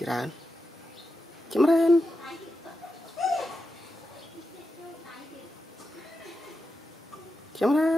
ច្រើនចម្រើនចម្រើន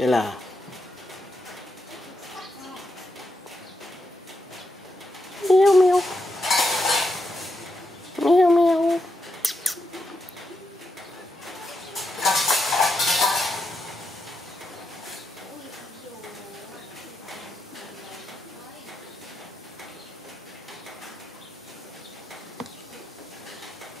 thế là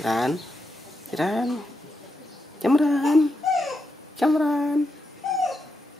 Ran Ran Jamran Jamran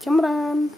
Jamran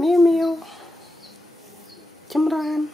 Miu miu. Jamran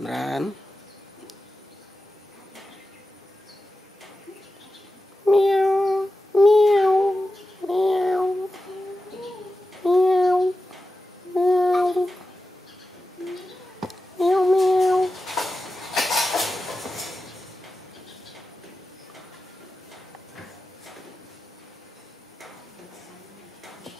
Jamran